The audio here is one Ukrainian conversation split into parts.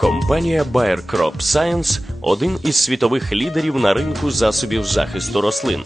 Компанія Bayer Crop Science – один із світових лідерів на ринку засобів захисту рослин,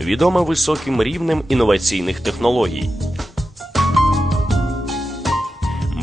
відома високим рівнем інноваційних технологій.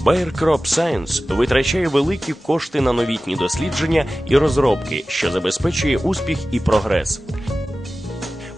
Bayer Crop Science витрачає великі кошти на новітні дослідження і розробки, що забезпечує успіх і прогрес.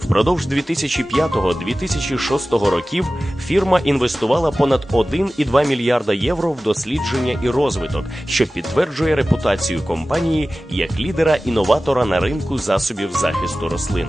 Впродовж 2005-2006 років фірма інвестувала понад 1,2 мільярда євро в дослідження і розвиток, що підтверджує репутацію компанії як лідера інноватора на ринку засобів захисту рослин.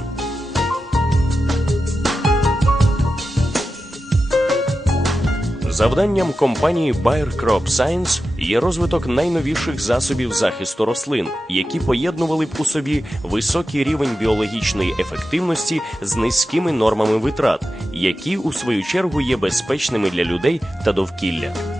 Завданням компанії Bayer Crop Science є розвиток найновіших засобів захисту рослин, які поєднували б у собі високий рівень біологічної ефективності з низькими нормами витрат, які у свою чергу є безпечними для людей та довкілля.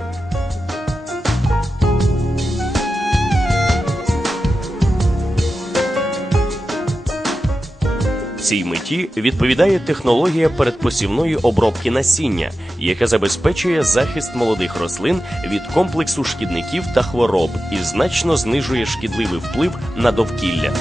Цій меті відповідає технологія передпосівної обробки насіння, яка забезпечує захист молодих рослин від комплексу шкідників та хвороб і значно знижує шкідливий вплив на довкілля.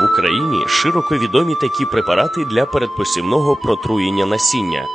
В Україні широко відомі такі препарати для передпосівного протруєння насіння: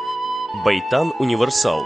Бейтан Універсал,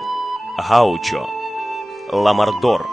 Гаучо, Ламардор,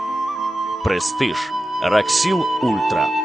Престиж, Раксіл Ультра.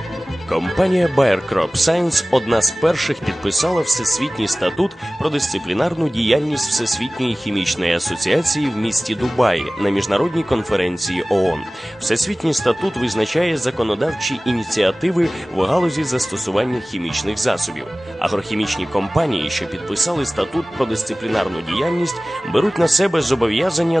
Компанія Bayer Crop Science одна з перших підписала Всесвітній статут про дисциплінарну діяльність Всесвітньої хімічної асоціації в місті Дубаї на міжнародній конференції ООН. Всесвітній статут визначає законодавчі ініціативи в галузі застосування хімічних засобів. Агрохімічні компанії, що підписали статут про дисциплінарну діяльність, беруть на себе зобов'язання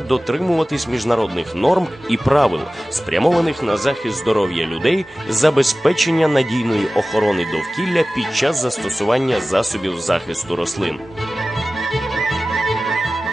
дотримуватись міжнародних норм і правил, спрямованих на захист здоров'я людей, забезпечення надійної охорони довкілля під час застосування засобів захисту рослин.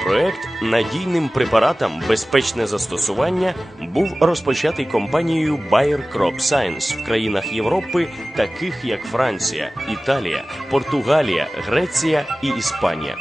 Проект надійним препаратам безпечне застосування був розпочатий компанією Bayer Crop Science в країнах Європи, таких як Франція, Італія, Португалія, Греція і Іспанія.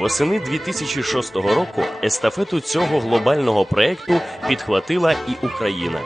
Восени 2006 року естафету цього глобального проекту підхватила і Україна.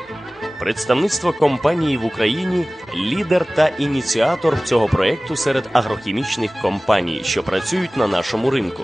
Представництво компанії в Україні лідер та ініціатор цього проекту серед агрохімічних компаній, що працюють на нашому ринку.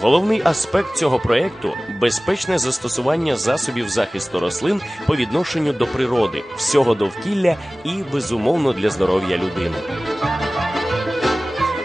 Головний аспект цього проекту безпечне застосування засобів захисту рослин по відношенню до природи, всього довкілля і безумовно для здоров'я людини.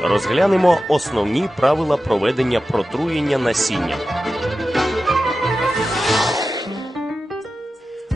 Розглянемо основні правила проведення протруєння насіння.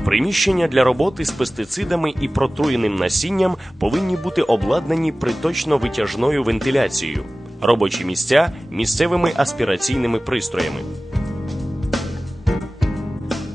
Приміщення для роботи з пестицидами і протруєним насінням повинні бути обладнані приточно витяжною вентиляцією, робочі місця місцевими аспіраційними пристроями.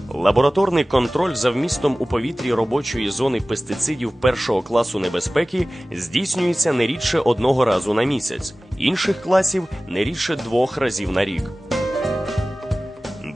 Лабораторний контроль за вмістом у повітрі робочої зони пестицидів першого класу небезпеки здійснюється не рідше одного разу на місяць, інших класів не рідше двох разів на рік.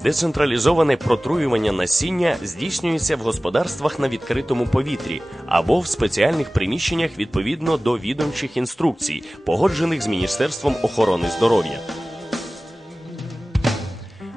Децентралізоване протруювання насіння здійснюється в господарствах на відкритому повітрі або в спеціальних приміщеннях відповідно до відомчих інструкцій, погоджених з Міністерством охорони здоров'я.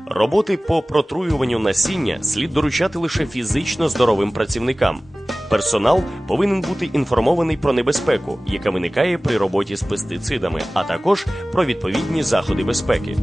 Роботи по протруюванню насіння слід доручати лише фізично здоровим працівникам. Персонал повинен бути інформований про небезпеку, яка виникає при роботі з пестицидами, а також про відповідні заходи безпеки.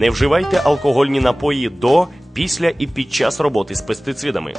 Не вживайте алкогольні напої до, після і під час роботи з пестицидами.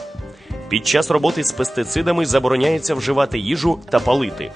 Під час роботи з пестицидами забороняється вживати їжу та палити.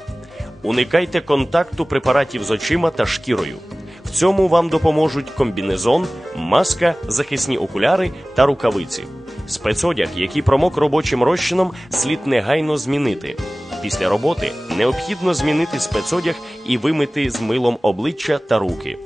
Уникайте контакту препаратів з очима та шкірою. В цьому вам допоможуть комбінезон, маска, захисні окуляри та рукавиці. Спецодяг, який промок робочим розчином, слід негайно змінити. Після роботи необхідно змінити спецодяг і вимити з милом обличчя та руки.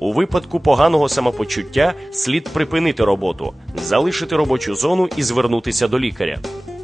У випадку поганого самопочуття слід припинити роботу, залишити робочу зону і звернутися до лікаря.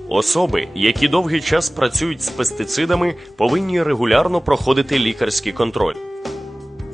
Особи, які довгий час працюють з пестицидами, повинні регулярно проходити лікарський контроль.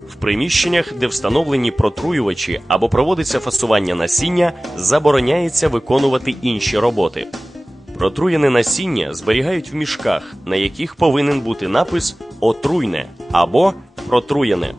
В приміщеннях, де встановлені протруювачі або проводиться фасування насіння, забороняється виконувати інші роботи. Протруєне насіння зберігають в мішках, на яких повинен бути напис отруйне або протруєне.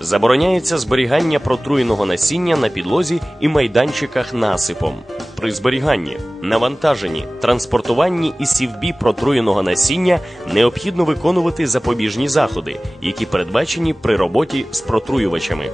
Забороняється зберігання протруєного насіння на підлозі і майданчиках насипом. При зберіганні, навантаженні, транспортуванні і сівбі протруєного насіння необхідно виконувати запобіжні заходи, які передбачені при роботі з протруювачами.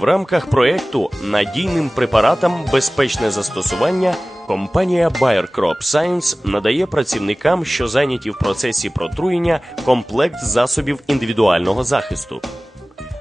В рамках проекту Надійним препаратам безпечне застосування компанія Bayer Crop Science надає працівникам, що зайняті в процесі протруєння, комплект засобів індивідуального захисту.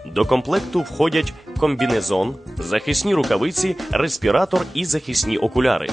До комплекту входять комбінезон, захисні рукавиці, респіратор і захисні окуляри.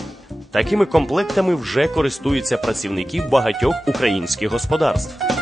Такими комплектами вже користуються працівники багатьох українських господарств.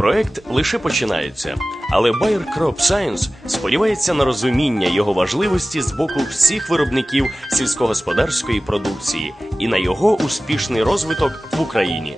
Проект лише починається, але Bayer Crop Science сподівається на розуміння його важливості з боку всіх виробників сільськогосподарської продукції і на його успішний розвиток в Україні.